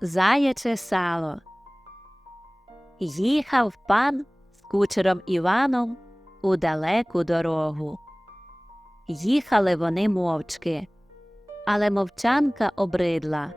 Заяче сало. Їхав пан з кучером Іваном у далеку дорогу. Їхали вони мовчки, але мовчанка обридла,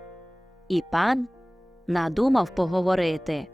і пан надумав поговорити.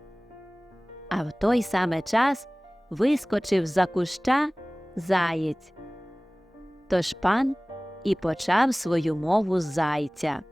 А в той саме час вискочив за куща заєць. Тож пан і почав свою мову з зайця.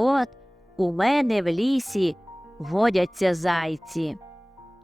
От у мене в лісі водяться зайці,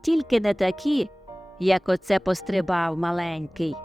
тільки не такі, як оце пострибав маленький,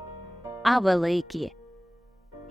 а великі.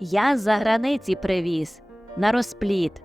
Я з-за границі привіз на розпліт.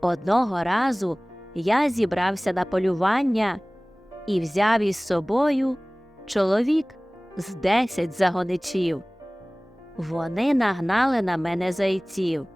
Одного разу я зібрався на полювання і взяв із собою чоловік з десять загоничів. Вони нагнали на мене зайців,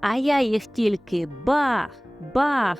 а я їх тільки бах, бах,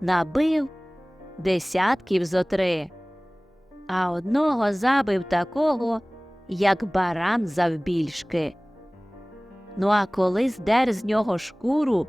набив десятків зо три, а одного забив такого, як баран завбільшки. Ну а коли здер з нього шкуру,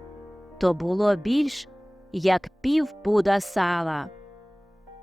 то було більш як пів пуда сала.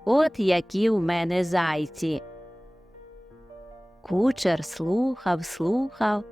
От які в мене зайці. Кучер слухав, слухав,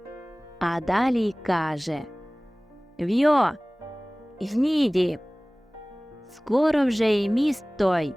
а далі каже Вйо, гніді, скоро вже і міст той,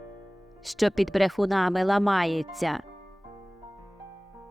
що під брехунами ламається.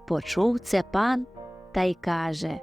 Почув це пан та й каже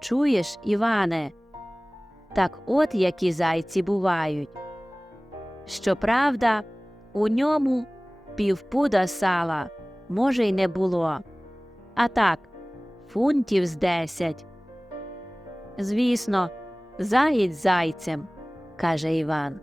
Чуєш, Іване, так от які зайці бувають. Щоправда, у ньому півпуда сала, може, й не було, а так, фунтів з десять. Звісно, заєць зайцем, каже Іван.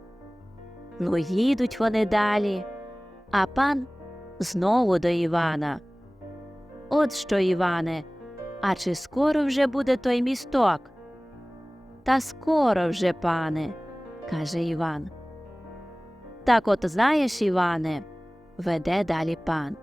Ну, їдуть вони далі, а пан знову до Івана. От що, Іване, а чи скоро вже буде той місток? Та скоро вже, пане, каже Іван. Так от знаєш, Іване, веде далі пан.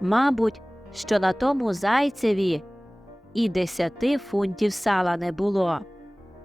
Мабуть, що на тому зайцеві і десяти фунтів сала не було.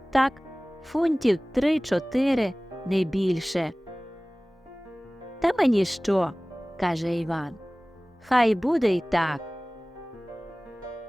Так, фунтів три-чотири, не більше. Та мені що? каже Іван. Хай буде й так.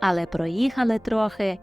Але проїхали трохи.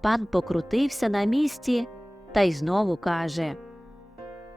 Пан покрутився на місці та й знову каже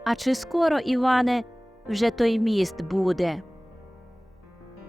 А чи скоро, Іване, вже той міст буде?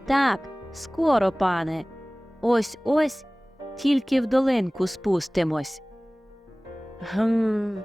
Так, скоро, пане. Ось ось тільки в долинку спустимось. Гм,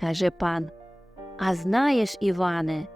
каже пан. А знаєш, Іване,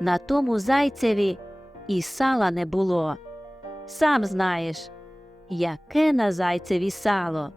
на тому зайцеві і сала не було. Сам знаєш, яке на зайцеві сало.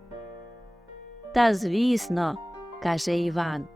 Та звісно, каже Іван,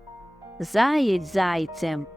заєць зайцем.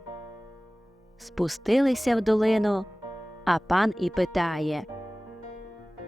Спустилися в долину, а пан і питає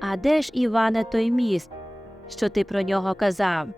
А де ж, Іване, той міст, що ти про нього казав?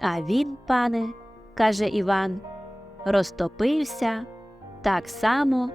А він, пане, каже Іван, розтопився так само,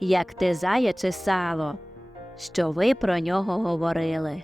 як те заяче сало, що ви про нього говорили.